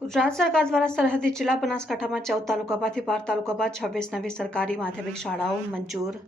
ગુજરાત સરકાર દ્વારા સરહદી જિલ્લા બનાસકાંઠામાં ચૌદ તાલુકામાંથી બાર તાલુકામાં છવ્વીસ નવી સરકારી માધ્યમિક શાળાઓ મંજૂર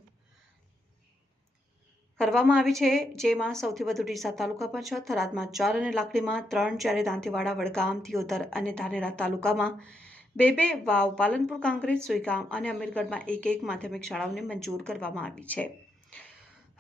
કરવામાં આવી છે, જેમાં સૌથી વધુ ડીસા તાલુકામાં છ, થરાદમાં ચાર અને લાકડીમાં ત્રણ, જ્યારે દાંતીવાડા, વડગામ, દિયોદર અને ધાનેરા તાલુકામાં બે બે વાવ, પાલનપુર, કાંકરેજ, સુઈગામ અને અમીરગઢમાં એક એક માધ્યમિક શાળાઓને મંજૂર કરવામાં આવી છે.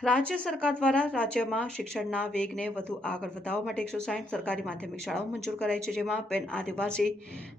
રાજ્ય સરકાર દ્વારા રાજ્યમાં શિક્ષણના વેગને વધુ આગળ વધારવા માટે એકસો સાઠ સરકારી માધ્યમિક શાળાઓ મંજૂર કરાઈ છે, જેમાં બેન આદિવાસી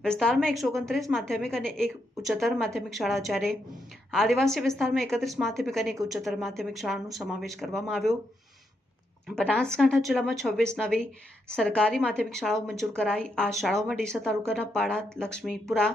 વિસ્તારમાં એકસો ઓગણત્રીસ માધ્યમિક અને એક ઉચ્ચતર માધ્યમિક શાળા, જ્યારે આદિવાસી વિસ્તારમાં એકત્રીસ માધ્યમિક અને એક ઉચ્ચતર માધ્યમિક શાળાનો સમાવેશ કરવામાં આવ્યો. બનાસકાંઠા જિલ્લામાં છવ્વીસ નવી સરકારી માધ્યમિક શાળાઓ મંજૂર કરાઈ. આ શાળાઓમાં ડીસા તાલુકાના પાડા લક્ષ્મીપુરા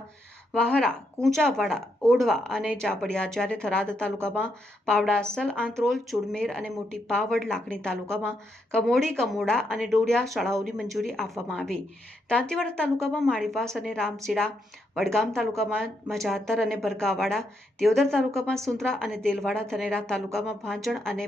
વાહરા, કૂંચાવાડા, ઓઢવા અને જાબડિયા જ્યારે થરાદ તાલુકામાં પાવડાસલ આંતરોલ, ચુડમેર અને મોટી પાવડ લાકડી તાલુકામાં કમોડી, કમોડા અને ડોડિયા શાળાઓની મંજૂરી આપવામાં આવી. દાંતીવાડા તાલુકામાં માળીપાસ અને રામસીડા વડગામ તાલુકામાં મજાતર અને ભરકાવાડા દેવદર તાલુકામાં સુંદરા અને દેલવાડા, ધનેરા તાલુકામાં ભાંજણ અને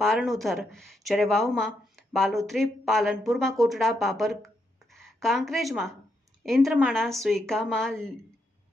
પારણોધર જ્યારે વાવમાં બાલોત્રી, પાલનપુરમાં કોટડા, બાબર, કાંકરેજમાં ઇન્દ્રમાણા સુઈકામાં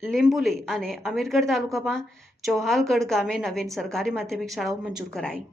લીંબુલી અને અમીરગઢ તાલુકામાં ચોહાલગઢ ગામે નવીન સરકારી માધ્યમિક શાળાઓ મંજૂર કરાઈ.